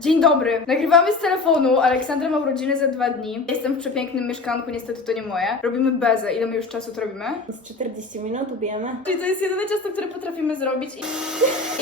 Dzień dobry. Nagrywamy z telefonu. Aleksandra ma urodziny za dwa dni. Jestem w przepięknym mieszkanku, niestety to nie moje. Robimy bezę. Ile my już czasu to robimy? Z 40 minut ubijemy. Czyli to jest jedyne ciasto, które potrafimy zrobić. I,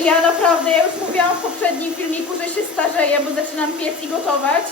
I ja naprawdę, ja już mówiłam w poprzednim filmiku, że się starzeję, bo zaczynam piec i gotować.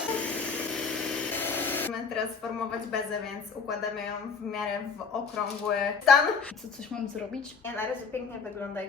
Musimy teraz formować bezę, więc układamy ją w miarę w okrągły stan. Co, coś mam zrobić? Ja na razie pięknie wyglądaj.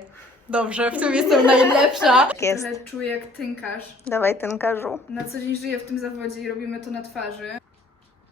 Dobrze, w tym jestem najlepsza. Jest. Ale czuję jak tynkarz. Dawaj ten każu. Na co dzień żyję w tym zawodzie i robimy to na twarzy.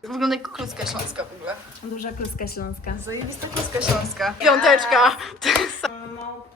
Wygląda jak kluska śląska w ogóle. Duża kluska śląska. Zajebista kluska śląska. Piąteczka.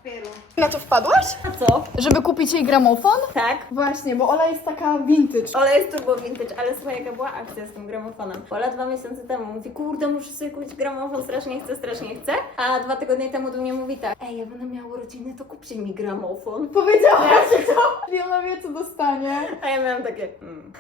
Papieru. Na to wpadłaś? A co? Żeby kupić jej gramofon? Tak. Właśnie, bo Ola jest taka vintage. Ola jest turbo vintage, ale słuchaj jaka była akcja z tym gramofonem. Ola dwa miesiące temu mówi, kurde muszę sobie kupić gramofon, strasznie chcę, strasznie chcę. A dwa tygodnie temu do mnie mówi tak, ej ja będę miała urodziny, to kupcie mi gramofon. Powiedziałaś to? Czyli ona wie, co dostanie. A ja miałam takie, mm.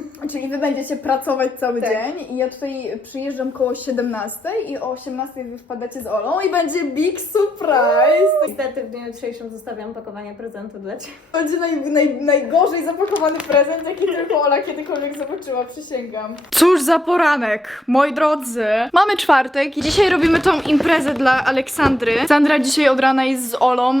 Czyli wy będziecie pracować cały Tak. dzień i ja tutaj przyjeżdżam koło 17 i o 18 wy wpadacie z Olą i będzie big surprise. Niestety w dniu jutrzejszym zostawiam pakowanie prezentu dla Ciebie. To będzie naj, naj, najgorzej zapakowany prezent, jaki tylko Ola kiedykolwiek zobaczyła, przysięgam. Cóż za poranek, moi drodzy. Mamy czwartek i dzisiaj robimy tą imprezę dla Aleksandry. Sandra dzisiaj od rana jest z Olą,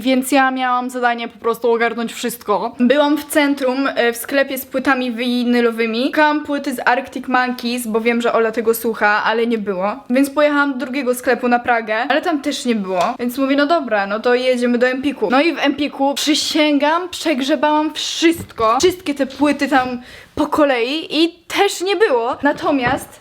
więc ja miałam zadanie po prostu ogarnąć wszystko. Byłam w centrum, e, w sklepie z płytami winylowymi. Szukałam płyty z Arctic Monkeys, bo wiem, że Ola tego słucha, ale nie było. Więc pojechałam do drugiego sklepu na Pragę, ale tam też nie było. Więc mówię, no dobra, no to jedziemy do Empiku. No i w Empiku przysięgam, przegrzebałam wszystko. Wszystkie te płyty tam po kolei i też nie było. Natomiast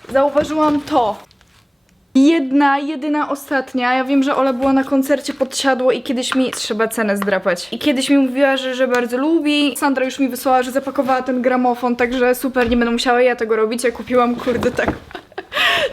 zauważyłam to. Jedna, jedyna, ostatnia. Ja wiem, że Ola była na koncercie podsiadło i kiedyś mi trzeba cenę zdrapać. I kiedyś mi mówiła, że, że bardzo lubi. Sandra już mi wysłała, że zapakowała ten gramofon, także super, nie będę musiała ja tego robić. Ja kupiłam, kurde, tak.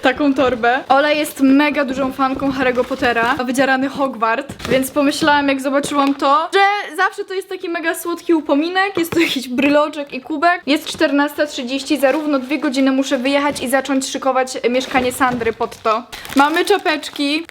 Taką torbę. Ola jest mega dużą fanką Harry'ego Pottera, wydzierany Hogwart, więc pomyślałam, jak zobaczyłam to, że zawsze to jest taki mega słodki upominek. Jest to jakiś bryloczek i kubek. Jest 14.30, zarówno dwie godziny muszę wyjechać i zacząć szykować mieszkanie Sandry pod to. Mamy czapeczki.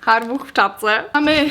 Harbuch w czapce. Mamy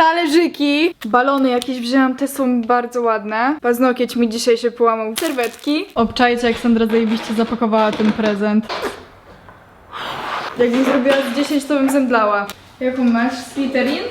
talerzyki. Balony jakieś wzięłam, te są bardzo ładne. Paznokieć mi dzisiaj się połamał. Serwetki. Obczajcie, jak Sandra zajebiście zapakowała ten prezent. Jakbym zrobiła z 10, to bym zemdlała. Jaką masz? Slytherin?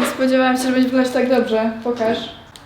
Nie spodziewałam się, że będzie wyglądać tak dobrze. Pokaż.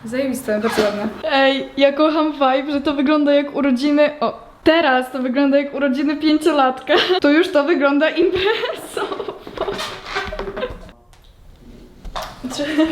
Zajebiste, bardzo ładne. Ej, ja kocham vibe, że to wygląda jak urodziny... O, teraz to wygląda jak urodziny pięciolatka. To już to wygląda imprezowo.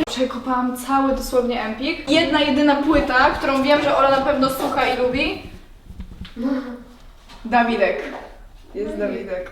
Przekopałam cały dosłownie Empik. Jedna jedyna płyta, którą wiem, że Ola na pewno słucha i lubi. Dawidek. Jest Dawidek.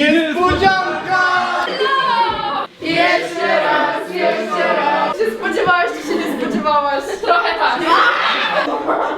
Niespodzianka! Jeszcze raz, Trochę tak.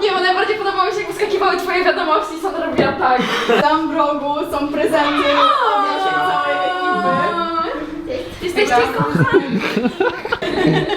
Nie, bo najbardziej podobało mi się, jak wyskakiwały twoje wiadomości i Sandra robiła tak. Tam w rogu są prezenty od naszej całej ekipy. Jesteście kochani!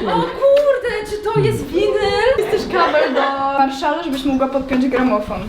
O kurde, czy to jest winyl? Jest też kabel do Marszala, żebyś mogła podpiąć gramofon.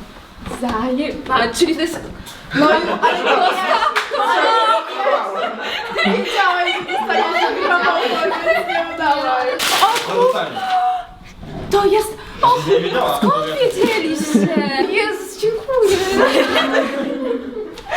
Zajeba, czyli to jest... No, ale to Wiedziałeś, że dostaniesz gramofon, więc nie udawaj. To jest... O, Nie wiedziała. skąd wiedzieliście? Jezus, dziękuję.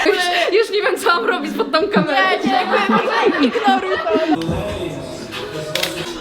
Już, już nie wiem, co mam robić pod tą kamerą. Nie, dziękuję, ignoruj to.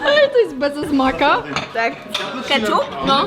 Ej, to jest beza z maka. Tak. Ketchup? No.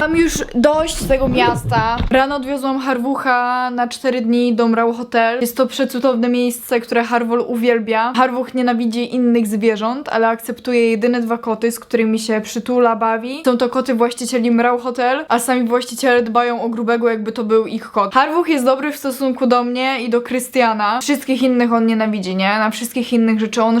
Mam już dość tego miasta. Rano odwiozłam Harwucha na 4 dni do Mrał Hotel. Jest to przecudowne miejsce, które Harwol uwielbia. Harwuch nienawidzi innych zwierząt, ale akceptuje jedyne dwa koty, z którymi się przytula, bawi. Są to koty właścicieli Mrał Hotel, a sami właściciele dbają o grubego, jakby to był ich kot. Harwuch jest dobry w stosunku do mnie i do Krystiana. Wszystkich innych on nienawidzi, nie? Na wszystkich innych rzeczy on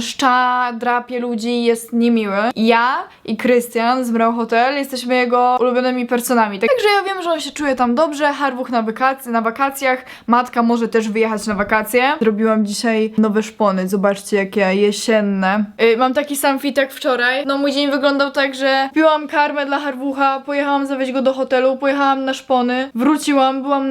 szcza, drapie ludzi jest niemiły. Ja i Krystian z Hotel jesteśmy jego ulubionymi personami. Także ja wiem, że on się czuje tam dobrze. Harbuch na, wykac- na wakacjach. Matka może też wyjechać na wakacje. Zrobiłam dzisiaj nowe szpony. Zobaczcie, jakie jesienne. Y, mam taki sam fit jak wczoraj. No mój dzień wyglądał tak, że piłam karmę dla Harbucha, pojechałam zawieźć go do hotelu, pojechałam na szpony, wróciłam, byłam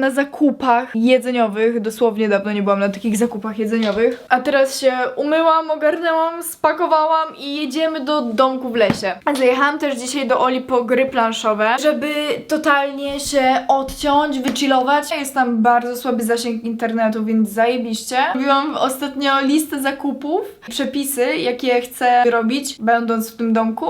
na zakupach jedzeniowych. Dosłownie dawno nie byłam na takich zakupach jedzeniowych. A teraz się umyłam, ogarnęłam, spakowałam i jedziemy do domku w lesie. Zajechałam też dzisiaj do Oli po gry planszowe, żeby totalnie się odciąć, wychillować. Jest tam bardzo słaby zasięg internetu, więc zajebiście. Robiłam ostatnio listę zakupów, przepisy, jakie chcę robić, będąc w tym domku.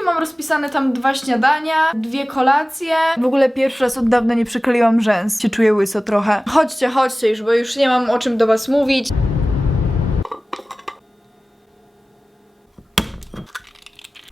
I mam rozpisane tam dwa śniadania, dwie kolacje. W ogóle pierwszy raz od dawna nie przykleiłam rzęs. Się czuję łyso trochę. Chodźcie, chodźcie już, bo już nie mam o czym do was mówić.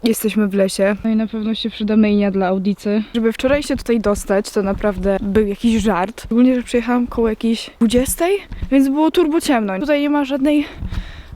Jesteśmy w lesie. No i na pewno się przyda myjnia dla audicy. Żeby wczoraj się tutaj dostać, to naprawdę był jakiś żart. Ogólnie, że przyjechałam koło jakiejś 20, więc było turbo ciemno. Tutaj nie ma żadnej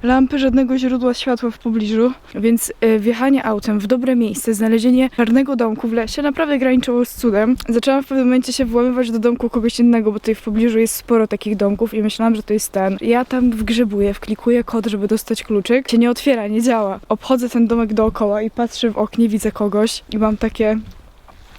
lampy, żadnego źródła światła w pobliżu, więc y, wjechanie autem w dobre miejsce, znalezienie czarnego domku w lesie naprawdę graniczyło z cudem. Zaczęłam w pewnym momencie się włamywać do domku kogoś innego, bo tutaj w pobliżu jest sporo takich domków i myślałam, że to jest ten. Ja tam wgrzebuję, wklikuję kod, żeby dostać kluczyk. Się nie otwiera, nie działa. Obchodzę ten domek dookoła i patrzę w oknie, widzę kogoś i mam takie...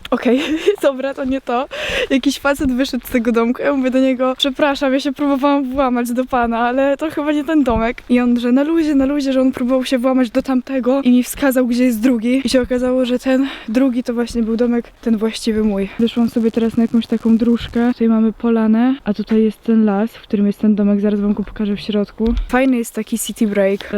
Okej, dobra, to nie to. Jakiś facet wyszedł z tego domku. Ja mówię do niego, przepraszam, ja się próbowałam włamać do pana, ale to chyba nie ten domek. I on, że na luzie, na luzie, że on próbował się włamać do tamtego i mi wskazał, gdzie jest drugi. I się okazało, że ten drugi to właśnie był domek, ten właściwy mój. Wyszłam sobie teraz na jakąś taką dróżkę. Tutaj mamy polanę, a tutaj jest ten las, w którym jest ten domek. Zaraz wam go pokażę w środku. Fajny jest taki city break.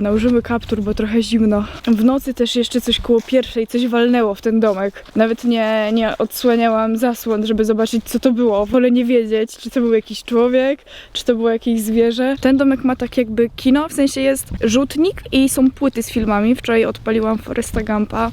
Nałożymy kaptur, bo trochę zimno. W nocy też jeszcze coś koło pierwszej, coś walnęło w ten domek. Nawet nie, nie odsłaniałam zasłon, żeby zobaczyć, co to było. Wolę nie wiedzieć, czy to był jakiś człowiek, czy to było jakieś zwierzę. Ten domek ma tak jakby kino, w sensie jest rzutnik i są płyty z filmami. Wczoraj odpaliłam Foresta Gampa.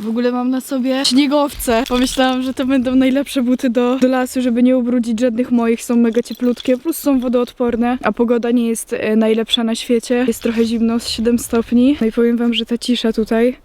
W ogóle mam na sobie śniegowce. Pomyślałam, że to będą najlepsze buty do, do lasu, żeby nie ubrudzić żadnych moich. Są mega cieplutkie, plus są wodoodporne, a pogoda nie jest e, najlepsza na świecie. Jest trochę zimno, z 7 stopni. No i powiem wam, że ta cisza tutaj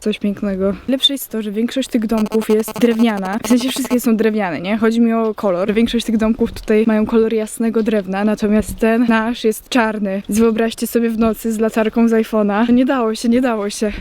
coś pięknego. Lepsze jest to, że większość tych domków jest drewniana. W sensie wszystkie są drewniane, nie? Chodzi mi o kolor. Większość tych domków tutaj mają kolor jasnego drewna, natomiast ten nasz jest czarny. Więc wyobraźcie sobie w nocy z latarką z iPhone'a. Nie dało się, nie dało się.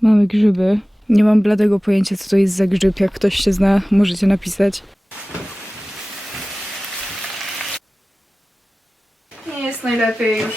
Mamy grzyby. Nie mam bladego pojęcia, co to jest za grzyb. Jak ktoś się zna, możecie napisać. Nie jest najlepiej już.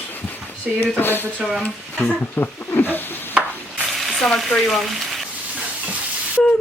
Się irytować zaczęłam. Sama kroiłam.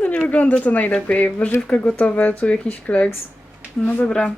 No nie wygląda to najlepiej. Warzywka gotowe, tu jakiś kleks. No dobra.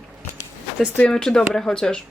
Testujemy, czy dobre chociaż.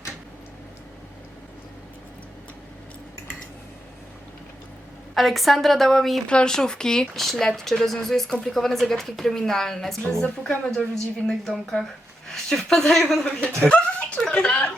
Aleksandra dała mi planszówki. Śledczy rozwiązuje skomplikowane zagadki kryminalne. Że zapukamy do ludzi w innych domkach. Czy wpadają na wieczór?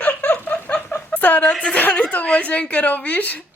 Sara, ty dalej tą łazienkę robisz?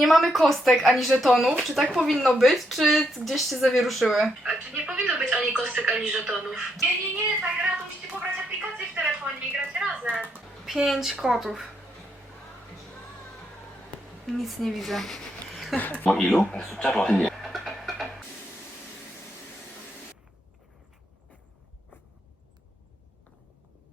Nie mamy kostek ani żetonów. Czy tak powinno być, czy gdzieś się zawieruszyły? A czy nie powinno być ani kostek, ani żetonów? Nie, nie, nie, ta gra to musicie pobrać aplikację w telefonie i grać razem. Pięć kotów. Nic nie widzę. Po ilu? Nie.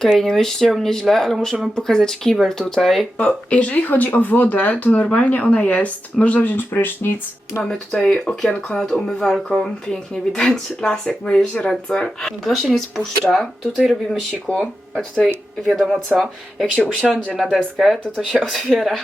Okej, nie myślcie o mnie źle, ale muszę wam pokazać kibel tutaj. Bo jeżeli chodzi o wodę, to normalnie ona jest. Można wziąć prysznic. Mamy tutaj okienko nad umywalką. Pięknie widać las, jak myje się ręce. Go się nie spuszcza. Tutaj robimy siku. A tutaj wiadomo co. Jak się usiądzie na deskę, to to się otwiera.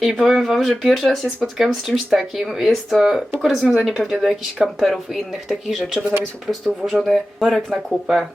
I powiem wam, że pierwszy raz się spotkałam z czymś takim. Jest to tylko rozwiązanie pewnie do jakichś kamperów i innych takich rzeczy, bo tam jest po prostu włożony worek na kupę.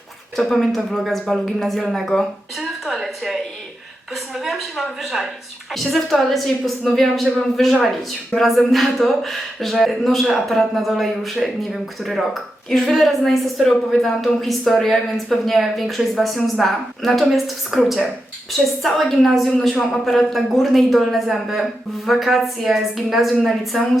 Kto pamięta vloga z balu gimnazjalnego? Siedzę w toalecie i postanowiłam się wam wyżalić. Siedzę w toalecie i postanowiłam się wam wyżalić. Razem na to, że noszę aparat na dole już nie wiem który rok. Już wiele razy na Instastory opowiadałam tą historię, więc pewnie większość z was ją zna. Natomiast w skrócie. Przez całe gimnazjum nosiłam aparat na górne i dolne zęby. W wakacje z gimnazjum na liceum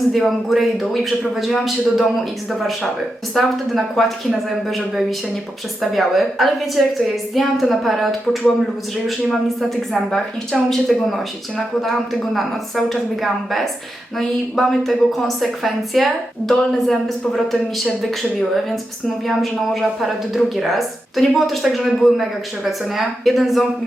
zdjęłam górę i dół i przeprowadziłam się do domu X do Warszawy. Dostałam wtedy nakładki na zęby, żeby mi się nie poprzestawiały. Ale wiecie jak to jest, zdjęłam ten aparat, poczułam luz, że już nie mam nic na tych zębach, nie chciało mi się tego nosić. Nakładałam tego na noc, cały czas biegałam bez. No i mamy tego konsekwencje. Dolne zęby z powrotem mi się wykrzywiły, więc postanowiłam, że nałożę aparat drugi raz. To nie było też tak, że one były mega krzywe, co nie? Jeden ząb mi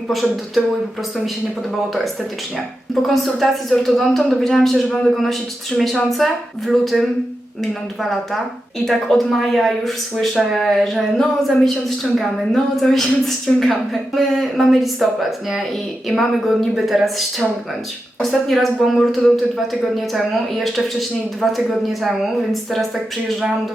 poszedł do tyłu i po prostu mi się nie podobało to estetycznie. Po konsultacji z ortodontą dowiedziałam się, że będę go nosić 3 miesiące. W lutym miną dwa lata. I tak od maja już słyszę, że no za miesiąc ściągamy, no za miesiąc ściągamy. My mamy listopad, nie? I, i mamy go niby teraz ściągnąć. Ostatni raz byłam u ortodonty dwa tygodnie temu i jeszcze wcześniej dwa tygodnie temu, więc teraz tak przyjeżdżałam do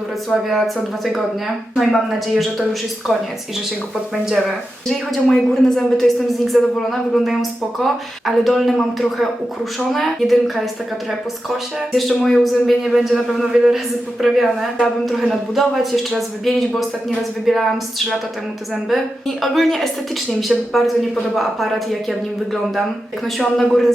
Wrocławia co dwa tygodnie. No i mam nadzieję, że to już jest koniec i że się go podbędziemy. Jeżeli chodzi o moje górne zęby, to jestem z nich zadowolona, wyglądają spoko, ale dolne mam trochę ukruszone. Jedynka jest taka trochę po skosie. Jeszcze moje uzębienie będzie na pewno wiele razy poprawiane. Chciałabym trochę nadbudować, jeszcze raz wybielić, bo ostatni raz wybielałam z 3 lata temu te zęby. I ogólnie estetycznie mi się bardzo nie podoba aparat i jak ja w nim wyglądam. Jak nosiłam na górne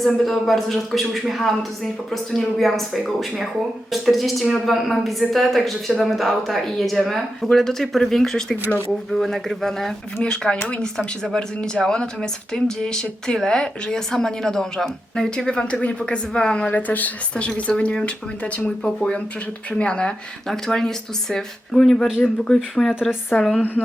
zęby, to bardzo rzadko się uśmiechałam, to z niej po prostu nie lubiłam swojego uśmiechu. 40 minut mam, mam wizytę, także wsiadamy do auta i jedziemy. W ogóle do tej pory większość tych vlogów były nagrywane w mieszkaniu i nic tam się za bardzo nie działo, natomiast w tym dzieje się tyle, że ja sama nie nadążam. Na YouTubie wam tego nie pokazywałam, ale też starzy widzowie, nie wiem czy pamiętacie mój pokój, on przeszedł przemianę. No aktualnie jest tu syf. Ogólnie bardziej ten pokój przypomina teraz salon, no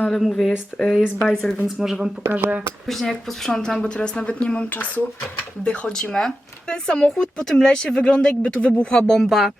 ale mówię, jest, y, jest bajzel, więc może wam pokażę później jak posprzątam, bo teraz nawet nie mam czasu. Wychodzimy. Ten samochód po tym lesie wygląda jakby tu wybuchła bomba.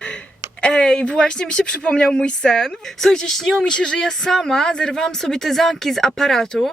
Ej, właśnie mi się przypomniał mój sen. Słuchajcie, śniło mi się, że ja sama zerwałam sobie te zamki z aparatu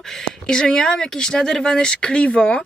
i że miałam jakieś naderwane szkliwo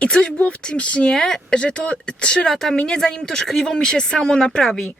i coś było w tym śnie, że to trzy lata minie, zanim to szkliwo mi się samo naprawi.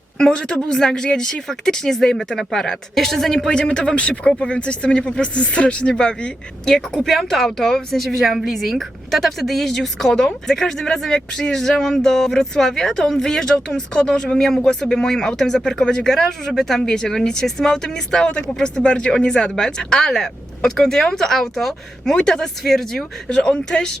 Może to był znak, że ja dzisiaj faktycznie zdejmę ten aparat. Jeszcze zanim pojedziemy, to wam szybko opowiem coś, co mnie po prostu strasznie bawi. Jak kupiłam to auto, w sensie wzięłam w leasing, tata wtedy jeździł Skodą. Za każdym razem, jak przyjeżdżałam do Wrocławia, to on wyjeżdżał tą Skodą, żebym ja mogła sobie moim autem zaparkować w garażu, żeby tam, wiecie, no nic się z tym autem nie stało, tak po prostu bardziej o nie zadbać. Ale Odkąd ja mam to auto, mój tata stwierdził, że on też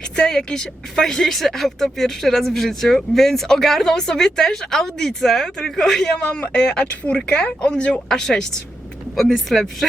chce jakieś fajniejsze auto pierwszy raz w życiu, więc ogarnął sobie też Audicę, tylko ja mam e, A4, on wziął A6. On jest lepszy.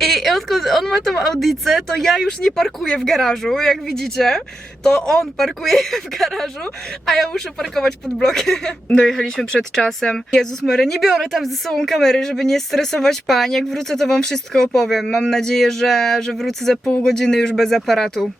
I odkąd on ma tą audicę, to ja już nie parkuję w garażu, jak widzicie. To on parkuje w garażu, a ja muszę parkować pod blokiem. Dojechaliśmy przed czasem. Jezus Mary, nie biorę tam ze sobą kamery, żeby nie stresować pań. Jak wrócę, to wam wszystko opowiem. Mam nadzieję, że, że wrócę za pół godziny już bez aparatu.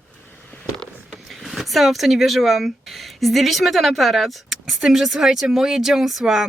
Sama w to nie wierzyłam. Zdjęliśmy ten aparat. Z tym, że słuchajcie, moje dziąsła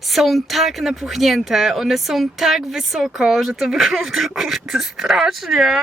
są tak napuchnięte, one są tak wysoko, że to wygląda kurde strasznie.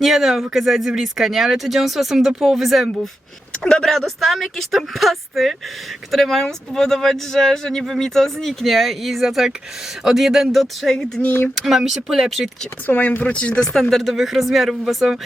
Nie będę wam pokazać z bliska, nie? Ale te dziąsła są do połowy zębów. Dobra, dostałam jakieś tam pasty, które mają spowodować, że, że niby mi to zniknie i za tak od 1 do 3 dni ma mi się polepszyć. Sło mają wrócić do standardowych rozmiarów, bo są,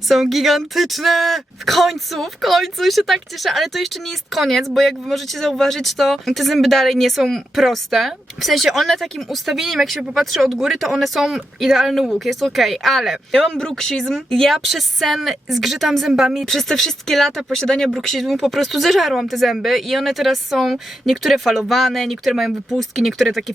są gigantyczne. W końcu, w końcu się tak cieszę, ale to jeszcze nie jest koniec, bo jak wy możecie zauważyć, to te zęby dalej nie są proste. W sensie one takim ustawieniem, jak się popatrzy od góry, to one są idealny łuk, jest okej, ale ja mam bruksizm, ja przez sen zgrzytam zębami, przez te wszystkie lata posiadania bruksizmu po prostu zeżarłam te zęby i one teraz są niektóre falowane, niektóre mają wypustki, niektóre takie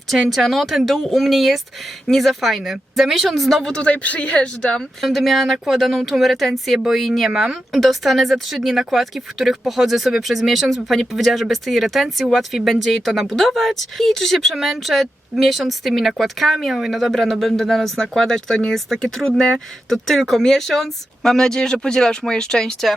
wcięcia, no ten dół u mnie jest nie za fajny. Za miesiąc znowu tutaj przyjeżdżam, będę miała nakładaną tą retencję, bo jej nie mam. Dostanę za trzy dni nakładki, w których pochodzę sobie przez miesiąc, bo pani powiedziała, że bez tej retencji łatwiej będzie jej to nabudować i czy się przemęczę, miesiąc z tymi nakładkami. Mówię, no dobra, no będę na noc nakładać, to nie jest takie trudne, to tylko miesiąc. Mam nadzieję, że podzielasz moje szczęście.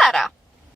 তারা